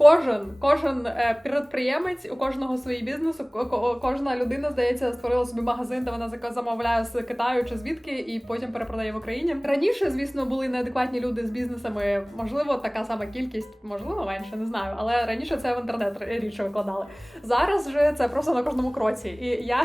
Кожен, кожен е, підприємець, у кожного свій бізнес, ко- ко- кожна людина, здається, створила собі магазин, де вона замовляє з Китаю чи звідки, і потім перепродає в Україні. Раніше, звісно, були неадекватні люди з бізнесами. Можливо, така сама кількість, можливо, менше, не знаю. Але раніше це в інтернет рідше викладали. Зараз же це просто на кожному кроці. І я.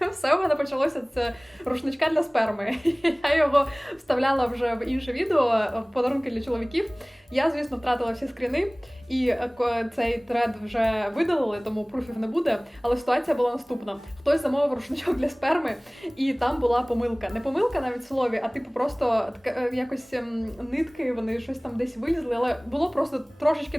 Все у мене почалося з рушничка для сперми. Я його вставляла вже в інше відео в подарунки для чоловіків. Я, звісно, втратила всі скріни, і е, цей тред вже видалили, тому пруфів не буде. Але ситуація була наступна: хтось замовив рушничок для сперми, і там була помилка. Не помилка навіть в слові, а типу просто така, е, якось ем, нитки, вони щось там десь вилізли, але було просто трошечки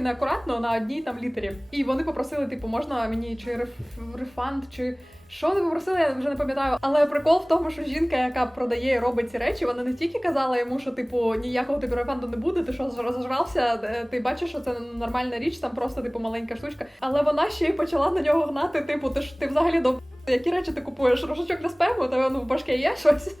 неакуратно на одній там літері. І вони попросили, типу, можна мені чи реф- рефанд, чи. Що вони попросили, я вже не пам'ятаю. Але прикол в тому, що жінка, яка продає і робить ці речі, вона не тільки казала йому, що типу ніякого типу рефанду не буде, ти що розжрався, е, ти бачиш, що це нормальна річ, там просто типу маленька штучка. Але вона ще й почала на нього гнати. Типу, ти ж ти взагалі до які речі ти купуєш? Рушачок для спему, у тебе ну в башки є щось.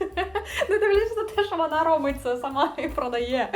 Не дивлячись на те, що вона робить це сама і продає.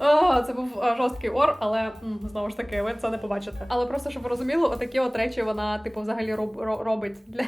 О, це був е, жорсткий ор, але знову ж таки, ви це не побачите. Але просто щоб ви розуміли, отакі от речі вона, типу, взагалі роб, ро- робить для.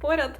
Поряд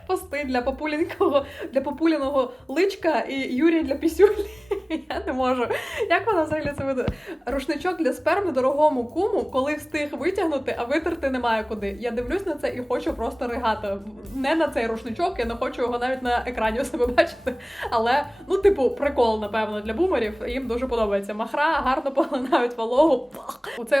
пости для популінського для популіного личка і Юрія для пісюлі. Я не можу. Як вона взагалі це веде? Рушничок для сперми дорогому куму, коли встиг витягнути, а витерти немає куди. Я дивлюсь на це і хочу просто ригати. Не на цей рушничок, я не хочу його навіть на екрані у себе бачити. Але, ну, типу, прикол, напевно, для бумерів. Їм дуже подобається. Махра гарно поглинають вологу. У цей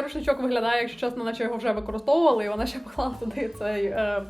рушничок виглядає, якщо чесно, наче його вже використовували, і вона ще поклала туди цей. Е,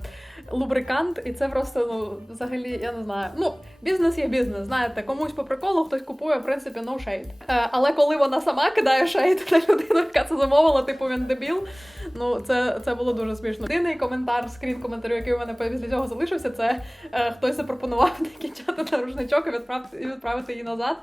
лубрикант, і це просто ну взагалі я не знаю. Ну, бізнес є бізнес. Знаєте, комусь по приколу хтось купує, в принципі, no shade. Е, але коли вона сама кидає шейд на людину, яка це замовила, типу він дебіл. Ну це, це було дуже смішно. Єдиний коментар, скрін коментарю, який у мене після цього залишився, це е, хтось запропонував накінчати на рушничок і відправити, і відправити її назад.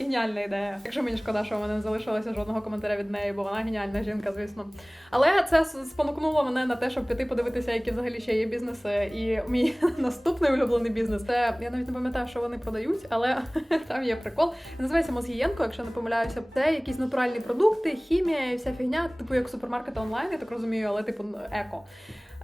Геніальна ідея. Якщо мені шкода, що в мене не залишилося жодного коментаря від неї, бо вона геніальна жінка, звісно. Але це спонукнуло мене на те, щоб піти подивитися, які взагалі ще є бізнеси. І мій наступний улюблений бізнес. Це я навіть не пам'ятаю, що вони продають, але там є прикол. Називається Мозгієнко, якщо не помиляюся. Це якісь натуральні продукти, хімія і вся фігня, типу як супермаркет онлайн, я так розумію, але типу еко.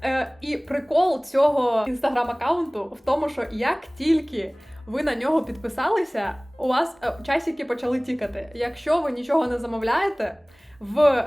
Е, і прикол цього інстаграм-аккаунту в тому, що як тільки ви на нього підписалися, у вас е, часики почали тікати. Якщо ви нічого не замовляєте в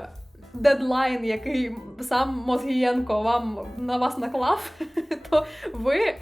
дедлайн, який сам Мозгієнко вам на вас наклав, то ви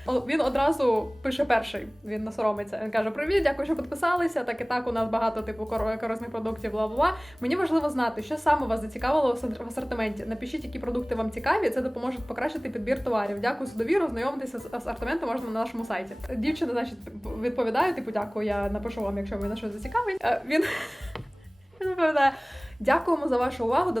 він одразу пише перший. Він не соромиться. Він каже: Привіт, дякую, що підписалися. Так і так у нас багато типу кор- корисних продуктів, бла бла. Мені важливо знати, що саме вас зацікавило в асор- асортименті. Напишіть, які продукти вам цікаві. Це допоможе покращити підбір товарів. Дякую за довіру. Знайомитися з асортиментом можна на нашому сайті. Дівчина, значить, відповідає, типу, дякую, я напишу вам, якщо мене щось зацікавить. Е, Він він відповідає. Дякуємо за вашу увагу до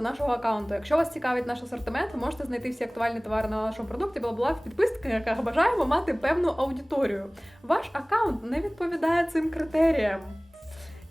нашого аккаунту. Якщо вас цікавить наш асортимент, ви можете знайти всі актуальні товари на нашому продукті, бла бла в підписках. Бажаємо мати певну аудиторію. Ваш аккаунт не відповідає цим критеріям.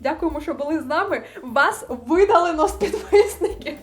Дякуємо, що були з нами. Вас видалено з підписників.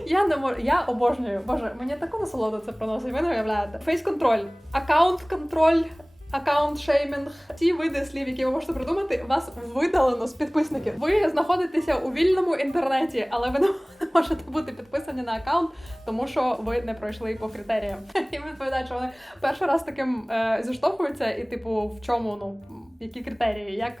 Я не можу, я обожнюю. Боже, мені таку насолоду це приносить. Ви не уявляєте. Фейс-контроль, аккаунт-контроль, аккаунт-шеймінг. Ці види слів, які ви можете придумати, вас видалено з підписників. Ви знаходитеся у вільному інтернеті, але ви не можете бути підписані на аккаунт, тому що ви не пройшли по критеріям. І відповідають, що вони перший раз таким е, зіштовхуються, і типу, в чому ну. Які критерії, як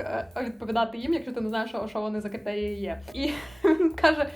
е, відповідати їм, якщо ти не знаєш, що, що вони за критерії є? І він каже: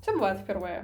все буває впервые.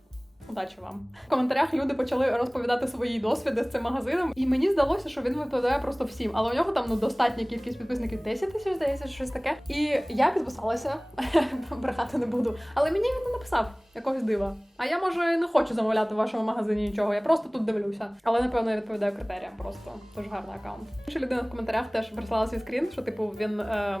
Удачі вам. В коментарях люди почали розповідати свої досвіди з цим магазином, і мені здалося, що він відповідає просто всім. Але у нього там ну достатня кількість підписників 10 тисяч, здається, щось таке. І я підписалася, брехати не буду. Але мені він не написав якогось дива. А я може не хочу замовляти в вашому магазині нічого. Я просто тут дивлюся. Але напевно я відповідаю критеріям. Просто дуже гарний аккаунт. Інша людина в коментарях теж прислала свій скрін, що типу він. Е-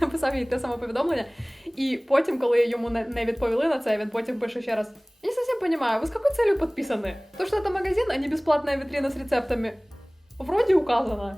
Писав їй те саме повідомлення, і потім, коли йому не відповіли на це, він потім пише ще раз: Я не совсем понимаю, вы с какой целью подписаны? То, что это магазин, а не бесплатная витрина с рецептами. Вроді указано.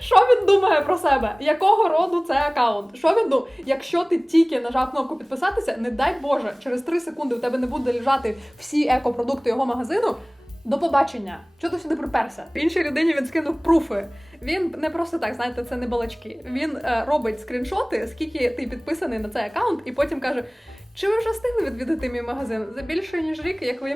Що він думає про себе? Якого роду це аккаунт? Що він думає? Якщо ти тільки нажав кнопку підписатися, не дай Боже, через 3 секунди у тебе не буде лежати всі екопродукти його магазину. До побачення. Чого ти сюди приперся? Іншій людині він скинув пруфи. Він не просто так, знаєте, це не балачки. Він е, робить скріншоти, скільки ти підписаний на цей аккаунт, і потім каже: чи ви вже встигли відвідати мій магазин? За більше ніж рік, як ви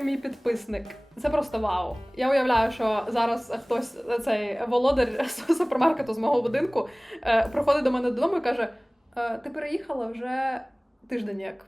мій підписник. Це просто вау. Я уявляю, що зараз хтось цей володар супермаркету з мого будинку е, приходить до мене додому і каже: е, Ти переїхала вже тиждень як.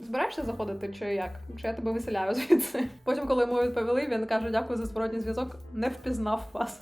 Збираєшся заходити, чи як? Чи я тебе виселяю звідси? Потім, коли йому відповіли, він каже: Дякую за зворотній зв'язок, не впізнав вас.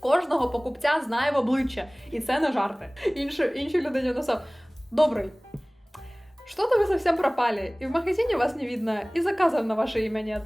Кожного покупця знає в обличчя, і це не жарти. Інші, іншій людині написав: Добрий. Что-то вы совсем пропали, і в магазині вас не видно, і заказів на ваше ім'я нет.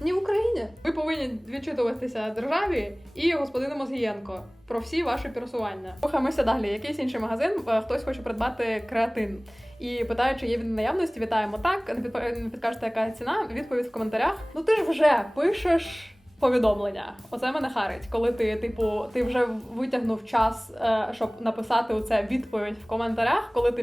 Ні в Україні. Ви повинні відчитуватися державі і господину Мозгієнко про всі ваші пересування. Рухаємося далі. Якийсь інший магазин, е, хтось хоче придбати креатин. І питає, чи є він в наявності. Вітаємо так. Не підкажете, яка ціна. Відповідь в коментарях. Ну ти ж вже пишеш. Повідомлення, оце мене харить, коли ти, типу, ти вже витягнув час, е, щоб написати оце відповідь в коментарях, коли ти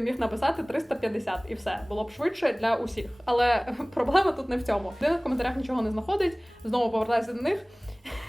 міг написати 350 і все було б швидше для усіх. Але проблема тут не в цьому. Людина в коментарях нічого не знаходить, знову повертається до них,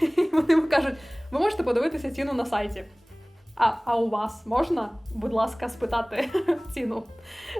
і вони кажуть: ви можете подивитися ціну на сайті. А, а у вас можна, будь ласка, спитати ціну?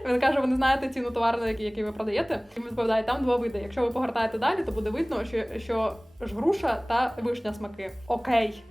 Він каже: ви не знаєте ціну товару, який, який ви продаєте. І він відповідає, там два види. Якщо ви погортаєте далі, то буде видно, що, що ж груша та вишня смаки. Окей.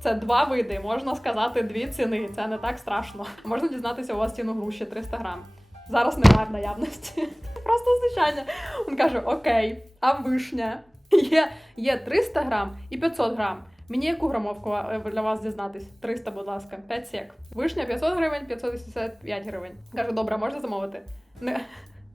Це два види, можна сказати дві ціни. Це не так страшно. Можна дізнатися у вас ціну груші 300 грам. Зараз немає в наявності. Просто знущання. Він каже: Окей, а вишня? Є, є 300 грам і 500 грам. Мені яку грамовку е, для вас дізнатись? 300, будь ласка, 5 сек. Вишня 500 гривень, 585 гривень. Каже, добре, можна замовити? Не,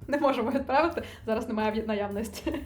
не можемо відправити. Зараз немає наявності.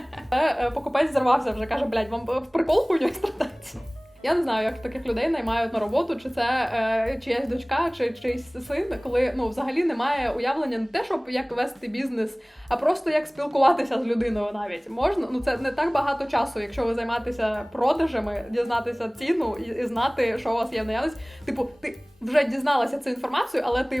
Е, е, Покупець зірвався вже каже, блядь, вам в прикол хуйню страдати. Я не знаю, як таких людей наймають на роботу, чи це е, чиясь дочка, чи чийсь син, коли ну взагалі немає уявлення не те, щоб як вести бізнес, а просто як спілкуватися з людиною навіть можна. Ну це не так багато часу, якщо ви займаєтеся продажами, дізнатися ціну і, і знати, що у вас є в наявності. Типу, ти вже дізналася цю інформацію, але ти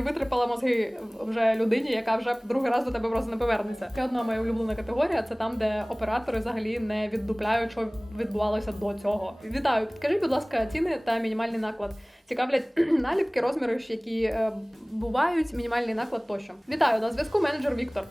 витрипала мозги вже людині, яка вже другий раз до тебе просто не повернеться. Ще одна моя улюблена категорія це там, де оператори взагалі не віддупляють, що відбувалося до цього. Вітаю, підкажіть, будь ласка, ціни та мінімальний наклад. Цікавлять наліпки, розміри, які е, бувають, мінімальний наклад тощо. Вітаю на зв'язку менеджер Віктор.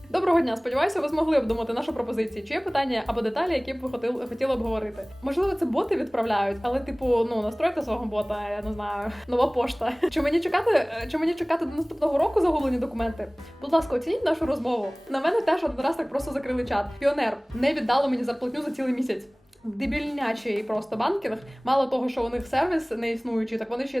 Доброго дня, сподіваюся, ви змогли обдумати нашу пропозицію. Чи є питання або деталі, які б ви хотіли, хотіли обговорити? Можливо, це боти відправляють, але типу, ну настройте свого бота, я не знаю, нова пошта. Чи мені чекати, е, чи мені чекати до наступного року загублені документи? Будь ласка, оцініть нашу розмову. На мене теж один раз так просто закрили чат. Піонер не віддало мені зарплатню за цілий місяць. Дебільнячий просто банкінг. Мало того, що у них сервіс не існуючий, так вони ще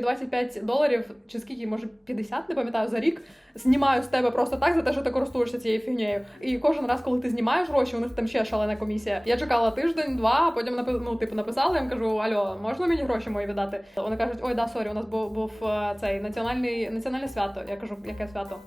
25 доларів, чи скільки, може 50, не пам'ятаю, за рік знімають з тебе просто так за те, що ти користуєшся цією фігнею. І кожен раз, коли ти знімаєш гроші, у них там ще шалена комісія. Я чекала тиждень, два, а потім ну, типу, написала, їм кажу: Альо, можна мені гроші мої віддати? Вони кажуть, ой, да, сорі, у нас був, був е, цей національний національне свято. Я кажу, яке свято?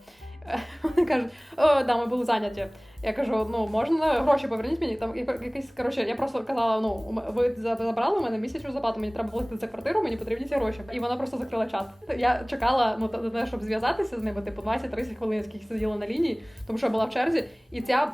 Вони кажуть, о, да, ми були зайняті. Я кажу, ну можна гроші поверніть мені. Там якийсь коротше, я просто казала: ну ви забрали у мене місячну зарплату, мені треба платити за квартиру, мені потрібні ці гроші. І вона просто закрила чат. Я чекала ну та щоб зв'язатися з ними, типу 20-30 хвилин, скільки сиділа на лінії, тому що я була в черзі, і ця.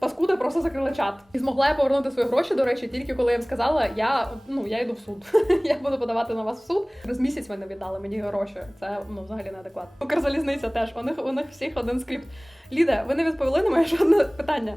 Паскуда просто закрила чат. І змогла я повернути свої гроші, до речі, тільки коли я їм сказала, я ну я йду в суд. я буду подавати на вас в суд. Через місяць вони віддали мені гроші. Це ну взагалі неадекватно. Укрзалізниця теж. У них у них всіх один скрипт. Ліда, ви не відповіли на моє жодне питання.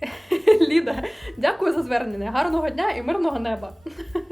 Ліда, дякую за звернення. Гарного дня і мирного неба.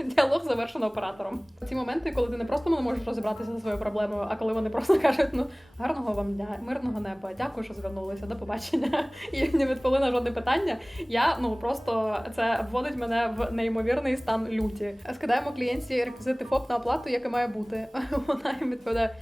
Діалог завершено оператором. Ці моменти, коли ти не просто не можеш розібратися зі своєю проблемою, а коли вони просто кажуть: ну гарного вам дня, мирного неба, дякую, що звернулися, до побачення. І не відповіли на жодне питання. Я ну просто це вводить мене в неймовірний стан люті. Скидаємо клієнтці реквізити ФОП на оплату, як і має бути. Вона їм відповідає: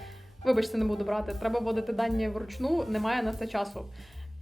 вибачте, не буду брати. Треба вводити дані вручну, немає на це часу.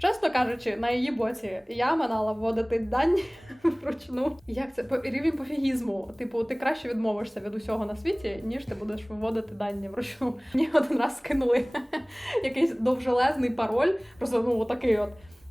Чесно кажучи, на її боці я манала вводити дані вручну. Як це рівень пофігізму? Типу, ти краще відмовишся від усього на світі, ніж ти будеш вводити дані вручну. Мені один раз скинули якийсь довжелезний пароль, просто ну отакий от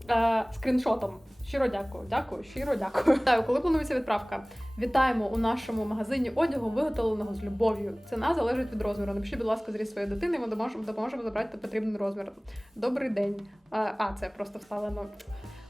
е, скріншотом. Щиро дякую, дякую, щиро дякую. Вітаю, коли планується відправка? Вітаємо у нашому магазині одягу, виготовленого з любов'ю. Ціна залежить від розміру. Напишіть, будь ласка, зріз своєї дитини, ми допоможемо, допоможемо забрати потрібний розмір. Добрий день. А, це просто вставлено.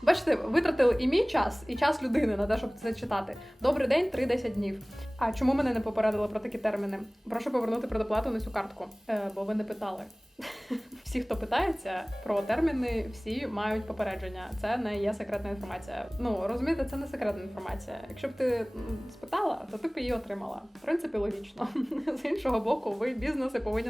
Бачите, витратили і мій час, і час людини на те, щоб це читати. Добрий день, 3-10 днів. А чому мене не попередили про такі терміни? Прошу повернути предоплату на цю картку, е, бо ви не питали. Всі, хто питається про терміни, всі мають попередження. Це не є секретна інформація. Ну розумієте, це не секретна інформація. Якщо б ти спитала, то ти б її отримала. В принципі, логічно. З іншого боку, ви бізнеси повинні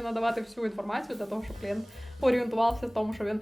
надавати всю інформацію для того, щоб клієнт орієнтувався в тому, що він.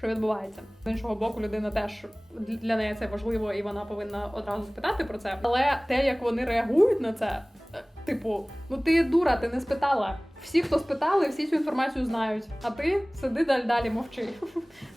Що відбувається з іншого боку, людина теж для неї це важливо, і вона повинна одразу спитати про це. Але те, як вони реагують на це, е, типу, ну ти дура, ти не спитала. Всі, хто спитали, всі цю інформацію знають. А ти сиди далі далі, мовчи.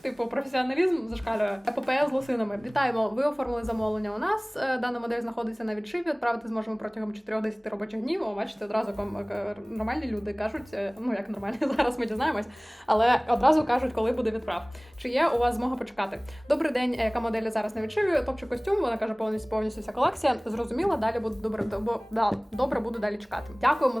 Типу, професіоналізм зашкалює. епопея з лосинами. Вітаємо! Ви оформили замовлення у нас. Е, Дана модель знаходиться на відшиві. Відправити зможемо протягом 4-10 робочих днів. О, бачите, одразу е, нормальні люди кажуть, е, ну як нормальні, зараз ми дізнаємось, але одразу кажуть, коли буде відправ. Чи є у вас змога почекати? Добрий день, яка модель зараз на відшиві? Топчик костюм. Вона каже повністю повністю вся колекція. Зрозуміла, далі буде добре. Добо, да, добре буду далі чекати. Дякуємо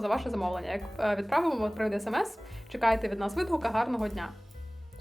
за ваше замовлення. Як відправимо, прийде смс. Чекайте від нас відгука. Гарного дня.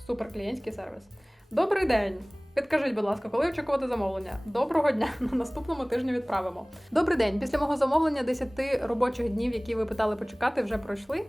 Супер клієнтський сервіс. Добрий день. Підкажіть, будь ласка, коли очікувати замовлення? Доброго дня! На наступному тижні відправимо. Добрий день. Після мого замовлення 10 робочих днів, які ви питали почекати, вже пройшли.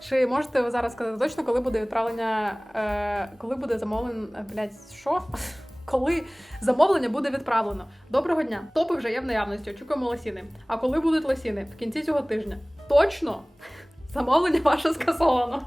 Чи можете ви зараз сказати точно, коли буде відправлення? Е, коли буде замовлення? Блять, що? Коли замовлення буде відправлено? Доброго дня! Топи вже є в наявності. Очікуємо лосіни. А коли будуть лосіни? В кінці цього тижня. Точно! Замовлення ваше скасовано.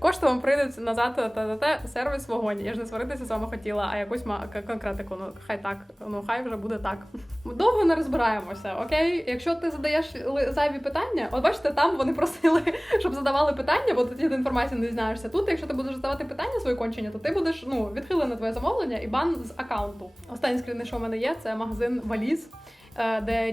Кошти вам прийдуть назад та та та сервіс в вагоні. Я ж не сваритися з вами хотіла, а якусь конкретику. Ну хай так, ну хай вже буде так. Довго не розбираємося, окей? Якщо ти задаєш зайві питання, от бачите, там вони просили, щоб задавали питання, бо ти інформацію не дізнаєшся. Тут, якщо ти будеш задавати питання свої кончення, то ти будеш ну відхилене твоє замовлення і бан з аккаунту. Останній скрін, що в мене є, це магазин Валіз. Е, Де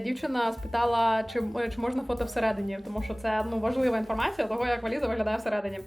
дівчина спитала, чи, чи можна фото всередині, тому що це ну важлива інформація того, як валіза виглядає всередині.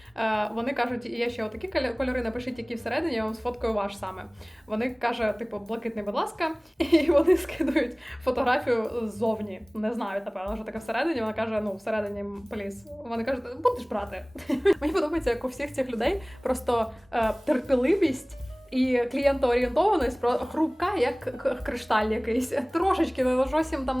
Е, вони кажуть, є ще отакі кольори- напишіть, які всередині, я вам сфоткаю ваш саме. Вони каже, типу, блакитний, будь ласка, і вони скидують фотографію ззовні. Не знають, напевно, що таке всередині. Вона каже, ну, всередині пліс. Вони кажуть, будеш брати. Мені подобається, як у всіх цих людей просто е, терпеливість. І клієнтоорієнтованість про хрупка, як кришталь якийсь. Трошечки ну, щось їм там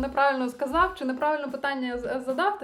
неправильно сказав, чи неправильно питання задав.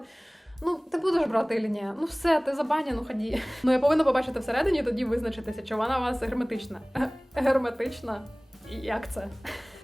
Ну, ти будеш брати ні? Ну все, ти забані, ну ході. Ну я повинна побачити всередині, тоді визначитися, чи вона у вас герметична. Герметична? Як це?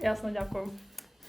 Ясно, дякую.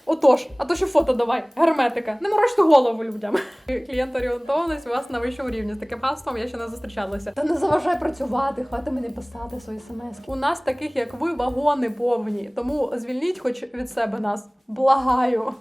Отож, а то ще фото давай, герметика. Не морочте голову людям. Клієнт-орієнтованість у вас на вищому рівні. З таким гавством я ще не зустрічалася. Та не заважай працювати, хвати мені писати свої смс. У нас таких, як ви, вагони повні. Тому звільніть хоч від себе нас. Благаю.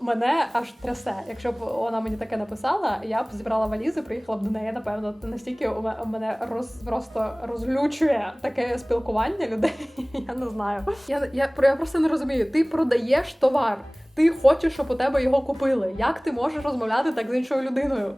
Мене аж трясе. Якщо б вона мені таке написала, я б зібрала валізи, приїхала б до неї. Напевно, настільки у мене роз просто розлючує таке спілкування людей. Я не знаю. Я, я, я просто не розумію. Ти продаєш товар, ти хочеш, щоб у тебе його купили. Як ти можеш розмовляти так з іншою людиною?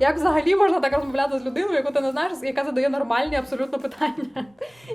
Як взагалі можна так розмовляти з людиною, яку ти не знаєш, яка задає нормальні абсолютно питання?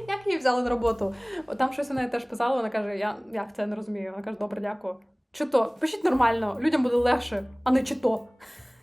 Як її взяли на роботу? Там щось вона теж писала, вона каже: Я як це не розумію. Вона каже, добре, дякую. Чи то? Пишіть нормально, людям буде легше, а не чи то.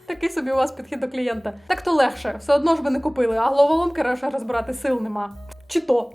Такий собі у вас підхід до клієнта. Так то легше, все одно ж ви не купили, а головоломки раша розбирати сил нема. Чи то?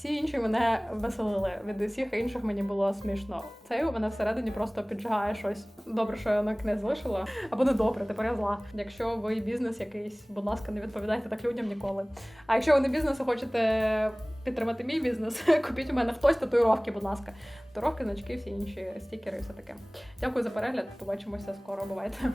Всі інші мене веселили. Від усіх інших мені було смішно. Цей у мене всередині просто піджигає щось. Добре, що я на не залишила. Або не добре, тепер я зла. Якщо ви бізнес якийсь, будь ласка, не відповідайте так людям ніколи. А якщо ви не бізнес і хочете підтримати мій бізнес, купіть у мене хтось татуїровки, будь ласка. Татуїровки, значки, всі інші стікери і все таке. Дякую за перегляд. Побачимося скоро. Бувайте.